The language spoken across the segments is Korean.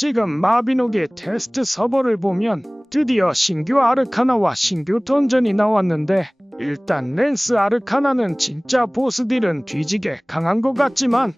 지금 마비노기 테스트 서버를 보면 드디어 신규 아르카나와 신규 던전이 나왔는데 일단 랜스 아르카나는 진짜 보스 딜은 뒤지게 강한 것 같지만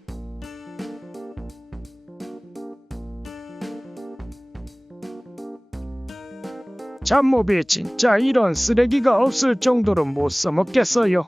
잡몹이 진짜 이런 쓰레기가 없을 정도로 못 써먹겠어요.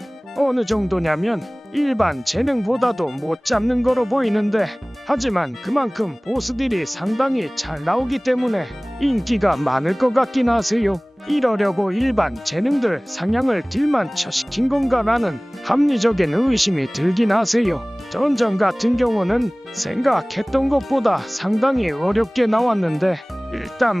어느 정도냐면 일반 재능보다도 못 잡는 거로 보이는데 하지만 그만큼 보스들이 상당히 잘 나오기 때문에 인기가 많을 것 같긴 하세요. 이러려고 일반 재능들 상향을 딜만 처시킨 건가라는 합리적인 의심이 들긴 하세요. 전전 같은 경우는 생각했던 것보다 상당히 어렵게 나왔는데 일단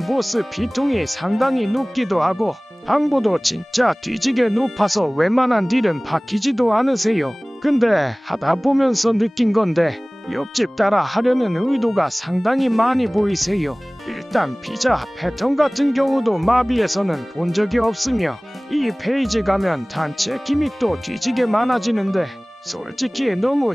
보스 비통이 상당히 높기도 하고 항보도 진짜 뒤지게 높아서 웬만한 딜은 바뀌지도 않으세요. 근데 하다 보면서 느낀 건데 옆집 따라 하려는 의도가 상당히 많이 보이세요. 일단 피자 패턴 같은 경우도 마비에서는 본 적이 없으며 이 페이지 가면 단체 기믹도 뒤지게 많아지는데 솔직히 너무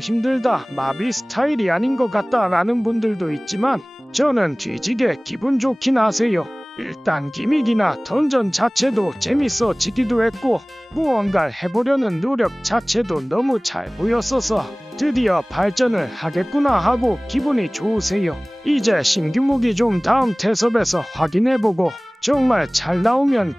힘들다 마비 스타일이 아닌 것 같다라는 분들도 있지만 저는 뒤지게 기분 좋긴 하세요. 일단 기믹이나 던전 자체도 재밌어지기도 했고 무언가를 해보려는 노력 자체도 너무 잘 보였어서 드디어 발전을 하겠구나 하고 기분이 좋으세요. 이제 신규 무기 좀 다음 태섭에서 확인해보고 정말 잘 나오면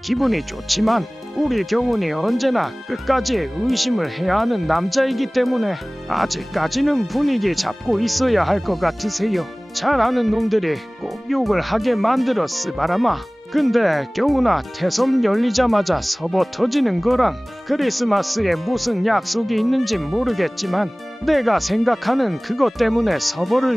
기분이 좋지만 우리 경훈이 언제나 끝까지 의심을 해야 하는 남자이기 때문에 아직까지는 분위기 잡고 있어야 할 것 같으세요. 잘 아는 놈들이 꼭 욕을 하게 만들어 쓰바라마. 근데 경우나 태섬 열리자마자 서버 터지는 거랑 크리스마스에 무슨 약속이 있는지 모르겠지만 내가 생각하는 그것 때문에 서버를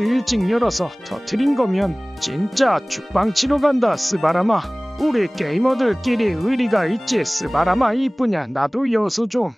일찍 열어서 터트린 거면 진짜 죽방 치러 간다 스바라마. 우리 게이머들끼리 의리가 있지 스바라마. 이쁘냐? 나도 여수 좀